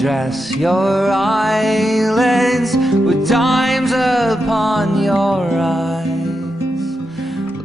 dress your eyelids with dimes upon your eyes,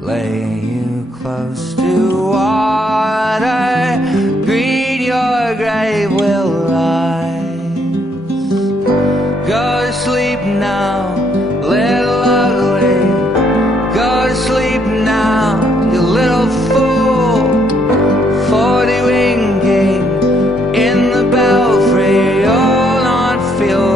lay you close to us.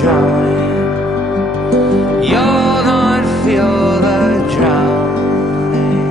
You'll not feel the drowning.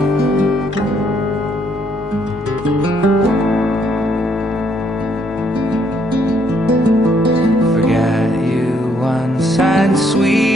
Forget you once and sweet.